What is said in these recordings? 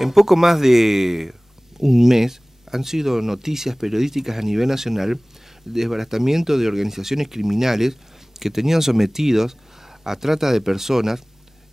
En poco más de un mes han sido noticias periodísticas a nivel nacional el desbaratamiento de organizaciones criminales que tenían sometidos a trata de personas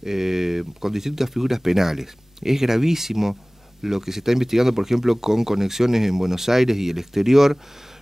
eh, con distintas figuras penales. Es gravísimo lo que se está investigando, por ejemplo, con conexiones en Buenos Aires y el exterior,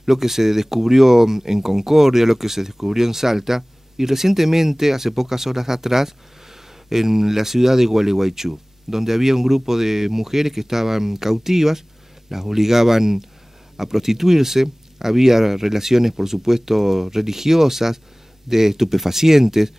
lo que se descubrió en Concordia, lo que se descubrió en Salta, y recientemente, hace pocas horas atrás, en la ciudad de Gualeguaychú donde había un grupo de mujeres que estaban cautivas, las obligaban a prostituirse, había relaciones, por supuesto, religiosas, de estupefacientes,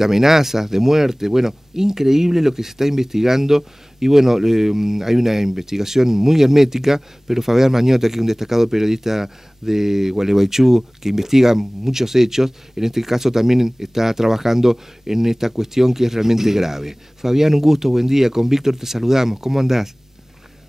de amenazas, de muerte. Bueno, increíble lo que se está investigando y bueno, eh, hay una investigación muy hermética, pero Fabián Mañota, que es un destacado periodista de Gualeguaychú, que investiga muchos hechos, en este caso también está trabajando en esta cuestión que es realmente grave. Fabián, un gusto, buen día. Con Víctor te saludamos. ¿Cómo andás?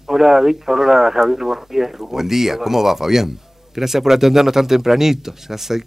Hola, Víctor. Hola, Javier. Buen día. Buen día. ¿Cómo va, Fabián? Gracias por atendernos tan tempranito.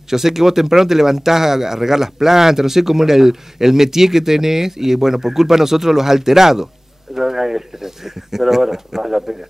Yo sé que vos temprano te levantás a, regar las plantas, no sé cómo era el, el métier que tenés, y bueno, por culpa de nosotros los has alterado. Pero bueno, vale la pena.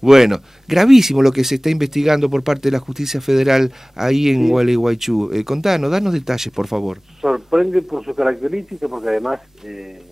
Bueno, gravísimo lo que se está investigando por parte de la justicia federal ahí en Gualeguaychú. Eh, contanos, danos detalles, por favor. Sorprende por su característica, porque además eh,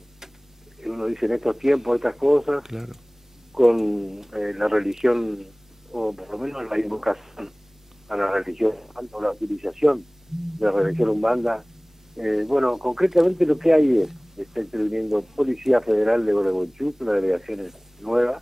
uno dice en estos tiempos estas cosas, claro. con eh, la religión o por lo menos la invocación a la religión, o la utilización de la religión humana. Eh, bueno, concretamente lo que hay es, está interviniendo Policía Federal de Oregonchú, una delegación nueva,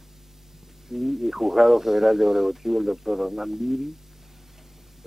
y el Juzgado Federal de Oregonchú, el doctor Hernán Viri.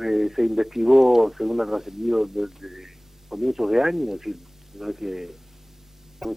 Eh, se investigó, según ha trascendido, desde comienzos de año, es decir, no es que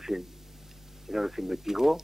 se, se investigó.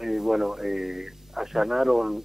Eh, bueno, allanaron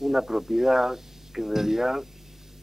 una propiedad que en realidad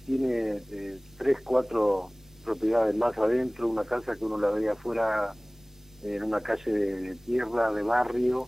tiene eh, tres, cuatro propiedades más adentro, una casa que uno la veía afuera en una calle de, tierra, de barrio,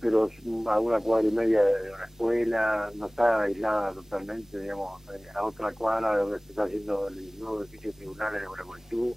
pero a una cuadra y media de una escuela, no está aislada totalmente, digamos, eh, a otra cuadra donde se está haciendo el nuevo edificio tribunal en Gualeguaychú,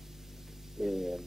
eh,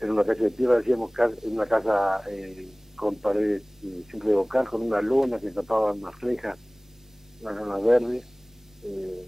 en una calle de tierra, decíamos, en una casa eh, con paredes eh, sin revocar, con una lona que tapaban las rejas, unas lonas verdes, eh,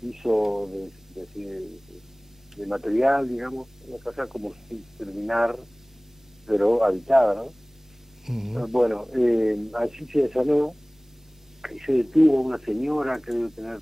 piso de, material, digamos, una casa como sin terminar, pero habitada, ¿no? Bueno, eh, allí se desanó y se detuvo una señora que debe tener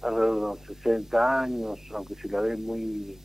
alrededor de unos 60 años, aunque se la ve muy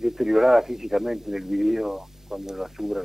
deteriorada físicamente en el video cuando la subra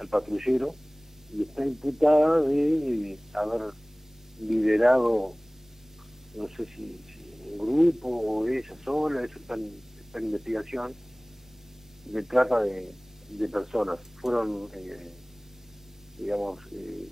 al patrullero y está imputada de haber liderado, no sé si, un grupo o ella sola, eso está en, investigación, de trata de, personas. Fueron, eh, digamos, eh,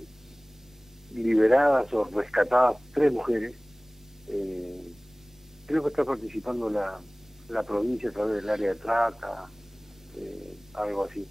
liberadas o rescatadas tres mujeres. Eh, creo que está participando la, la provincia a través del área de trata, algo así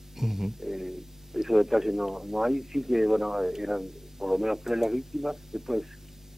esos detalles no, no hay, sí que bueno eran por lo menos tres las víctimas, después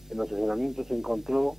en los asesinatos se encontró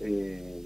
eh,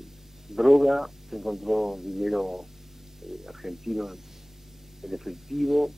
droga, se encontró dinero eh, argentino en efectivo,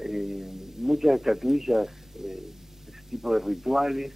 eh, muchas estatuillas, ese tipo de rituales,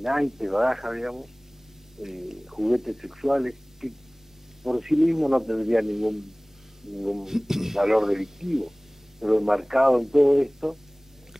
naipes, baraja, digamos, juguetes sexuales, que por sí mismo no tendrían ningún, ningún valor delictivo pero enmarcado en todo esto.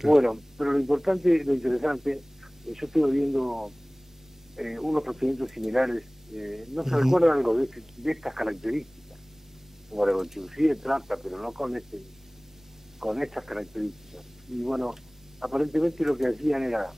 Bueno, pero lo importante, lo interesante, eh, yo estuve viendo eh, unos procedimientos similares, eh, no se recuerda algo de, este, de, estas características, como la sí de trata, pero no con este con estas características. Y bueno, aparentemente lo que hacían era,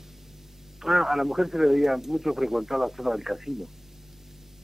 ah, a la mujer se le veía mucho frecuentar la zona del casino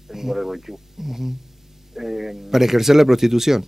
en Gualeguaychú. Para ejercer la prostitución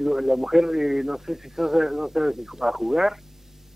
la mujer eh, no sé si no sabe si a jugar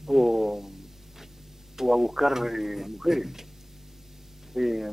o, o a buscar eh, mujeres. Eh,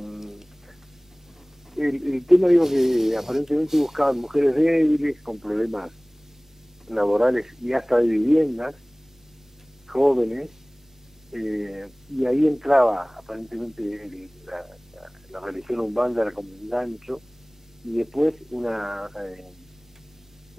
el, tema digo que aparentemente buscaban mujeres débiles con problemas laborales y hasta de viviendas, jóvenes, y ahí entraba aparentemente la, religión umbanda era como un gancho, y después una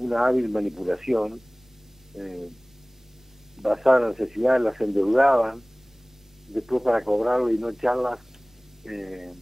una hábil manipulación eh, basadas en necesidad, las endeudaban, después para cobrarlo y no echarlas, eh,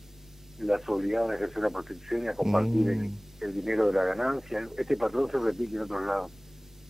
las obligaban a ejercer la prostitución y a compartir Mm. el, dinero de la ganancia. Este patrón se repite en otros lados.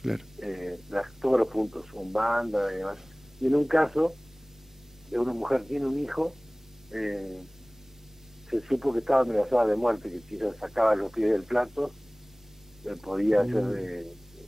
Claro. Eh, las, todos los puntos, un banda y demás. Y en un caso, de una mujer tiene un hijo, eh, se supo que estaba amenazada de muerte, que se sacaba los pies del plato, le podía hacer eh,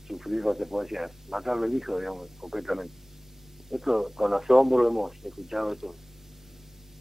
sufrir consecuencias, matarle el hijo, digamos, completamente. Esto con asombro hemos escuchado estos,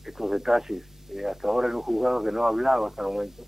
estos detalles. Eh, hasta ahora en un juzgado que no ha hablado hasta el momento.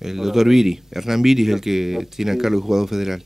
El Bueno, doctor Viri, Hernán Viri es el que tiene a cargo el juzgado federal.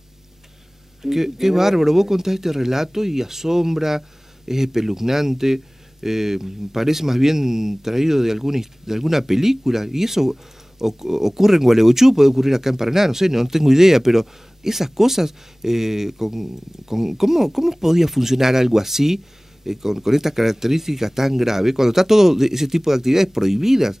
Sí, Qué, bárbaro, vos contás este relato y asombra, es espeluznante, eh, parece más bien traído de alguna, de alguna película, y eso ocurre en Gualeguaychú, puede ocurrir acá en Paraná, no sé, no, tengo idea, pero esas cosas, eh, con, con- ¿cómo, ¿cómo podía funcionar algo así, eh, con, con estas características tan graves, cuando está todo ese tipo de actividades prohibidas?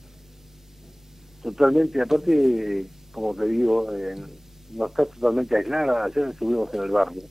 Totalmente, aparte, como te digo, eh, no está totalmente aislada. Ayer estuvimos en el barrio.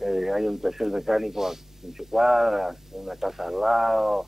Eh, hay un taller mecánico a 15 cuadras, una casa al lado,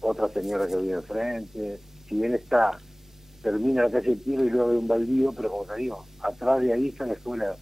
otra señora que vive enfrente. Si bien está, termina la calle Tiro y luego hay un baldío, pero como te digo, atrás de ahí está la escuela.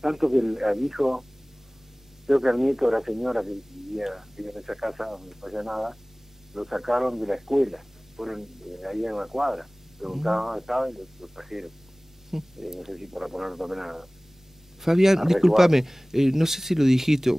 Tanto que el, al hijo, creo que al nieto de la señora que vivía, vivía en esa casa donde no había nada, lo sacaron de la escuela, fueron eh, ahí en la cuadra, preguntaban dónde estaba y lo, lo trajeron. Eh, no sé si para ponerlo también a... Fabián, a discúlpame, eh, no sé si lo dijiste,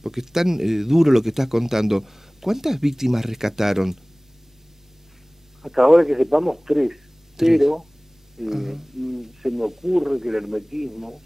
porque es tan duro lo que estás contando. ¿Cuántas víctimas rescataron? Hasta ahora que sepamos Tres. Pero eh, se me ocurre que el hermetismo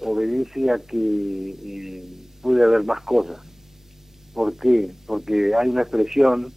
obedece a que eh, puede haber más cosas. ¿Por qué? Porque hay una expresión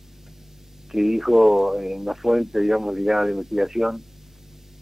que dijo en la fuente, digamos, ligada la investigación,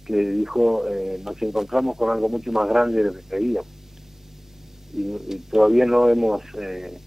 que dijo, eh, nos encontramos con algo mucho más grande de lo que creíamos. Y, y todavía no hemos eh,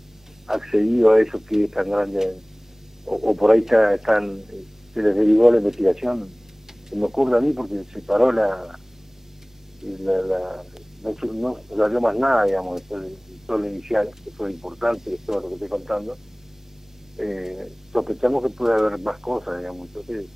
accedido a eso que es tan grande, o, o por ahí está, están, eh, se les derivó la investigación. Se me ocurre a mí porque se paró la... la, la- no, no salió más nada, digamos, después del sol inicial, que fue importante, todo lo que estoy contando. Eh, sospechamos que puede haber más cosas, digamos, entonces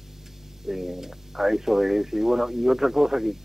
eh, a eso obedece. Y bueno, y otra cosa que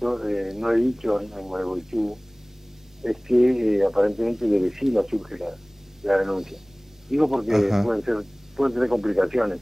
yo eh, no he dicho en, Gualeguaychú es que aparentemente de vecino surge la, la denuncia. Digo porque Ajá. pueden ser pueden tener complicaciones.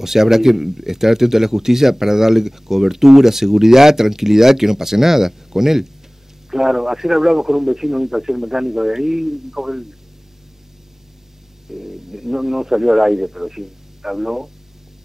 O sea, habrá que estar atento a la justicia para darle cobertura, seguridad, tranquilidad, que no pase nada con él. Claro, ayer hablamos con un vecino de un taller mecánico de ahí, dijo él, eh, no, no salió al aire, pero sí habló,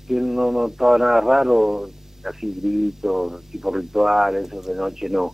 que él no notaba nada raro, así gritos, tipo rituales, eso de noche no.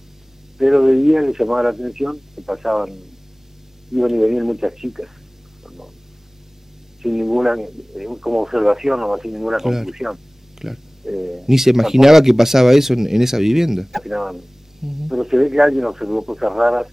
Pero de día le llamaba la atención que pasaban, iban y venían muchas chicas, sin ninguna, eh, como observación o sin ninguna Claro. conclusión. Claro. Eh, Ni se imaginaba que pasaba eso en, en esa vivienda. pero se ve que alguien observó cosas raras.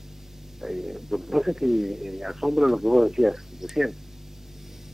Eh, lo que pasa es que asombra lo que vos decías recién,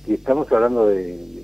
que estamos hablando de, de,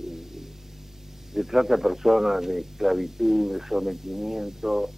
de trata de personas, de esclavitud, de sometimiento,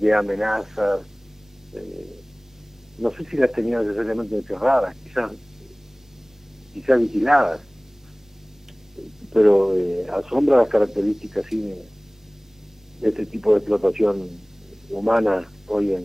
de amenazas. no sé si las tenían necesariamente encerradas, quizás, quizás vigiladas, pero eh, asombra las características sí, de, de este tipo de explotación humana hoy en,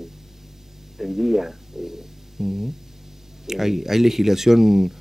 en día. eh, eh, Hay, hay legislación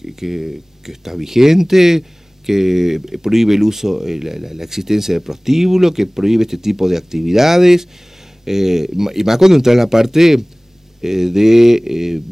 que, que- que está vigente, que prohíbe el uso, eh, la, la- la existencia de prostíbulo, que prohíbe este tipo de actividades, eh, y más cuando entra en la parte de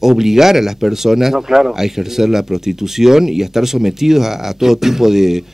obligar a las personas No, claro. a ejercer la prostitución y a estar sometidos a, a todo tipo de,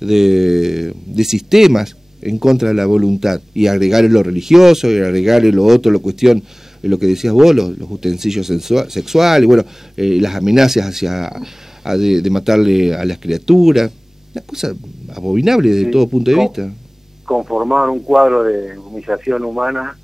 de, de sistemas en contra de la voluntad y agregarle lo religioso y agregarle lo otro, lo cuestión, lo que decías vos, los, los utensilios sexuales, bueno, eh, las amenazas hacia a de, de matarle a las criaturas, una cosa abominable desde Sí. todo punto de vista. conformaban un cuadro de humillación humana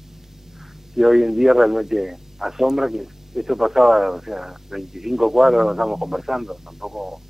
que hoy en día realmente asombra que esto pasaba, o sea, 25 cuadros, estamos conversando, tampoco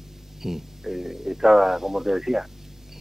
Mm. eh, estaba, como te decía,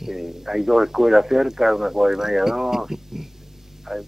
eh, hay dos escuelas cerca, una cuadra y media, dos, hay-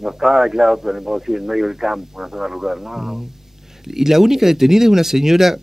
no estaba claro, pero podemos decir en medio del campo, una zona rural, ¿no? Mm. Y la única detenida es una señora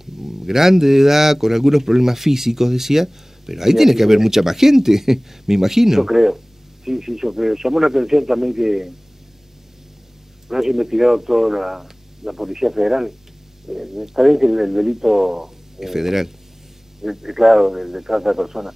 grande de edad, con algunos problemas físicos, decía, pero ahí tiene que haber mucha más gente, me imagino. Yo creo, sí, sí, yo creo. Llamó la atención también que no haya investigado toda la, Policía Federal. Eh, está bien que el, delito... Eh, federal. claro, de, trata de personas.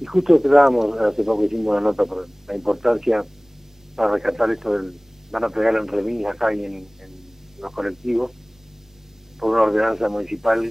Y justo estábamos, hace poco hicimos una nota por la importancia para rescatar esto del... Van a pegar en remis acá y en, los colectivos por una ordenanza municipal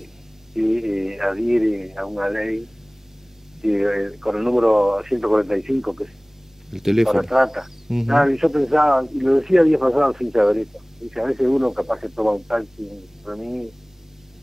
que eh, adhiere a una ley eh, con el número 145 que es el teléfono. para trata. Ah, y yo pensaba, y lo decía días pasados sin saber esto, dice, a veces uno capaz que toma un taxi para mí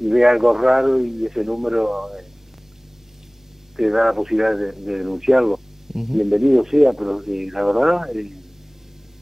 y ve algo raro y ese número eh, te da la posibilidad de, denunciarlo. Bienvenido sea, pero eh, la verdad, el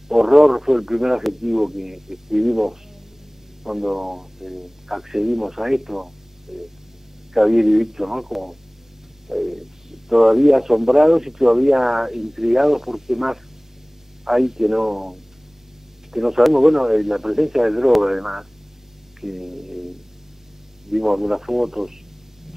horror fue el primer adjetivo que, escribimos cuando eh, accedimos a esto, eh, Javier y Víctor, ¿no? Como todavía asombrados y todavía intrigados por qué más hay que no que no sabemos bueno la presencia de droga además que vimos algunas fotos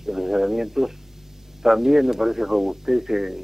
de los también me parece robustece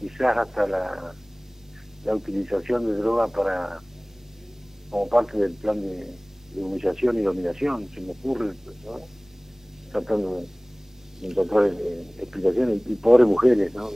quizás hasta la, la utilización de droga para como parte del plan de, humillación y dominación se me ocurre ¿no? tratando de encontrar eh, explicaciones y pobres mujeres, ¿no?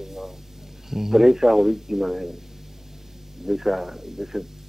Presas o víctimas de, esa, de,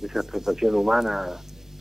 esa explotación humana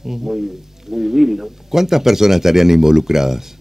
muy muy vil, ¿no? ¿Cuántas personas estarían involucradas?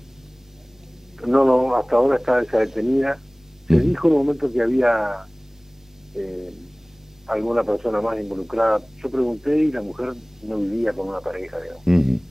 No, no, hasta ahora está esa detenida. Se dijo en un momento que había eh, alguna persona más involucrada. Yo pregunté y la mujer no vivía con una pareja, digamos.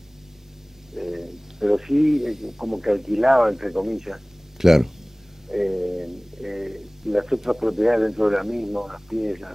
Eh, pero sí como que alquilaba, entre comillas, Claro. Eh, eh, las otras propiedades dentro de la misma, las piezas,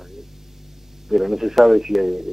pero no se sabe si eh,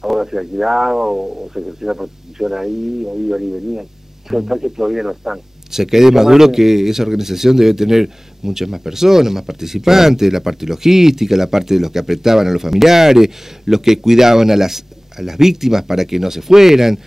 ahora se alquilaba o, o se ejercía la prostitución ahí, o iban y venían. Son que todavía no están. Se quede maduro que esa organización debe tener muchas más personas, más participantes, la parte logística, la parte de los que apretaban a los familiares, los que cuidaban a las, a las víctimas para que no se fueran.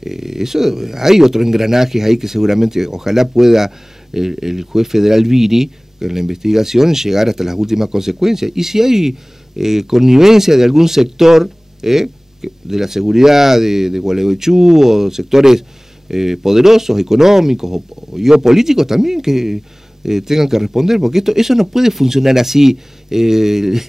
eso hay otro engranaje ahí que seguramente ojalá pueda el, juez federal Viri en la investigación llegar hasta las últimas consecuencias. Y si hay eh, connivencia de algún sector eh, de la seguridad de, de Gualeguaychú o sectores eh, poderosos, económicos o, o, políticos también que tengan que responder, porque esto eso no puede funcionar así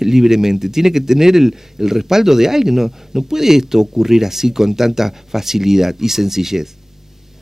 libremente, tiene que tener el, el respaldo de alguien, no, no puede esto ocurrir así con tanta facilidad y sencillez.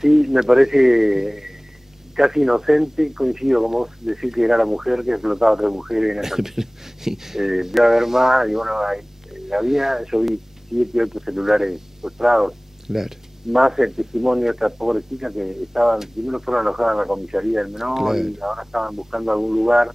Sí, me parece casi inocente, coincido con vos, decir que era la mujer que explotaba a otras mujeres. En eh, debe haber más, y bueno, eh, había, yo vi siete, ocho celulares secuestrados. Claro. Más el testimonio de esta pobre chica que estaban, primero fueron alojadas en la comisaría del menor y ahora estaban buscando algún lugar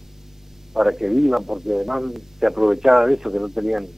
para que vivan, porque además se aprovechaba de eso, que no tenían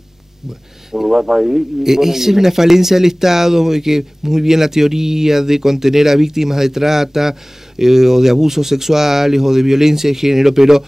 un lugar para vivir. Eh, esa es una falencia del Estado, que muy bien la teoría de contener a víctimas de trata, eh, o de abusos sexuales o de violencia de género, pero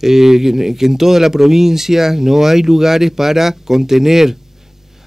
eh, que, en toda la provincia no hay lugares para contener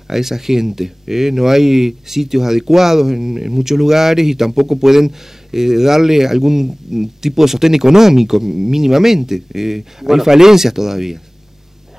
a esa gente. ¿eh? No hay sitios adecuados en, muchos lugares y tampoco pueden darle algún tipo de sostén económico mínimamente. hay falencias todavía.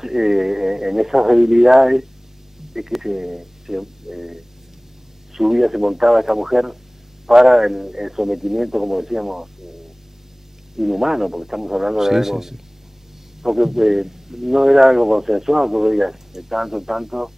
En esas debilidades es que se, su vida se montaba esa mujer para el, sometimiento, como decíamos, eh, inhumano, porque estamos hablando de algo... Porque eh, no era algo consensuado, porque digas, de tanto, tanto...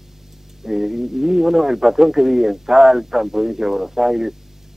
Eh, y, bueno, el patrón que vive en Salta, en provincia de Buenos Aires,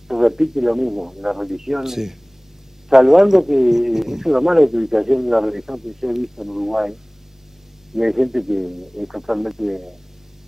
se repite lo mismo, la religión... Salvando que es una mala utilización de la religión que se ha visto en Uruguay, y hay gente que es totalmente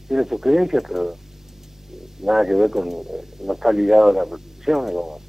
tiene sus creencias, pero nada que ver con, no está ligado a la como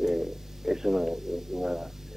eh, es una,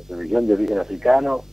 religión de origen africano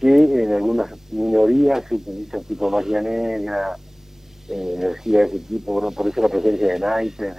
que en algunas minorías se utiliza tipo magia negra, eh, energía de ese tipo, por eso la presencia de naipes,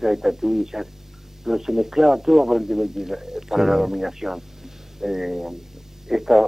de, estatuillas, pero se mezclaba todo aparentemente para la dominación. Eh, esta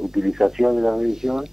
utilización de la religión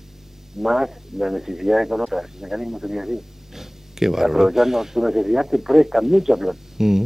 más la necesidad económica. El mecanismo sería así. Qué bárbaro. Aprovechando tu necesidad, te prestan mucha plata. Mm.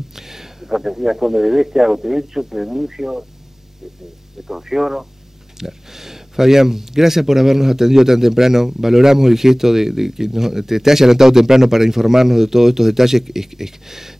Te decías, cuando debes, te hago, te echo, te denuncio, te, te, te torsiono. Claro. Fabián, gracias por habernos atendido tan temprano. Valoramos el gesto de, de que nos- te, te haya levantado temprano para informarnos de todos estos detalles es- es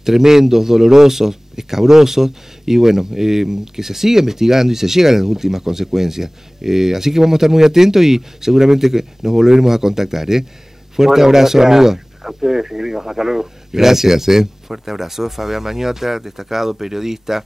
tremendos, dolorosos, escabrosos, y bueno, eh, que se siga investigando y se llegan a las últimas consecuencias. Eh, así que vamos a estar muy atentos y seguramente que nos volveremos a contactar. ¿eh? Fuerte Bueno, abrazo, gracias amigo. A ustedes, queridos. Hasta luego. Gracias, ¿eh? Fuerte abrazo. Fabián Mañota, destacado periodista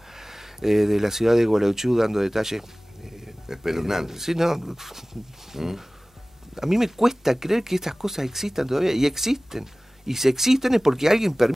eh, de la ciudad de Gualeguaychú, dando detalles. Espeluznante. Sí, no. A mí me cuesta creer que estas cosas existan todavía, y existen. Y si existen es porque alguien permite.